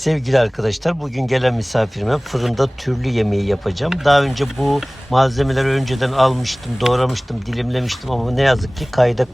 Sevgili arkadaşlar bugün gelen misafirime fırında türlü yemeği yapacağım. Daha önce bu malzemeleri önceden almıştım, doğramıştım, dilimlemiştim ama ne yazık ki kayda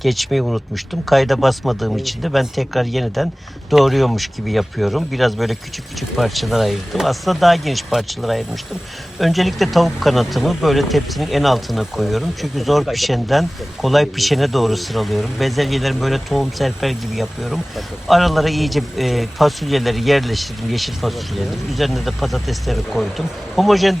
geçmeyi unutmuştum. Kayda basmadığım için de ben tekrar yeniden doğruyormuş gibi yapıyorum. Biraz böyle küçük küçük parçalar ayırdım. Aslında daha geniş parçalar ayırmıştım. Öncelikle tavuk kanatımı böyle tepsinin en altına koyuyorum. Çünkü zor pişenden kolay pişene doğru sıralıyorum. Bezelyelerimi böyle tohum serper gibi yapıyorum. Aralara iyice e, fasulyeleri yerleştirdim. Yeşil fasulyeleri. Üzerine de patatesleri koydum. Homojen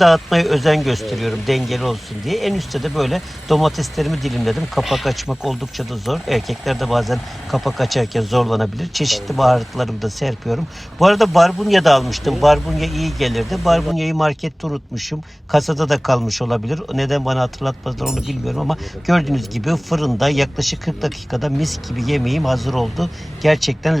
dağıtmaya özen gösteriyorum dengeli olsun diye. En üstte de böyle domateslerimi dilimledim. Kapak açmak oldukça da zor. Erkekler de bazen kapak açarken zorlanabilir. Çeşitli baharatlarımı da serpiyorum. Bu arada barbunya da almıştım. Barbunya iyi gelirdi. Barbunyayı markette unutmuşum. Kasada da kalmış olabilir. Neden bana hatırlatmadılar onu bilmiyorum ama gördüğünüz gibi fırında yaklaşık 40 dakikada mis gibi yemeğim hazır oldu. Gerçekten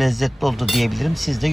lezzetli oldu diyebilirim. Siz de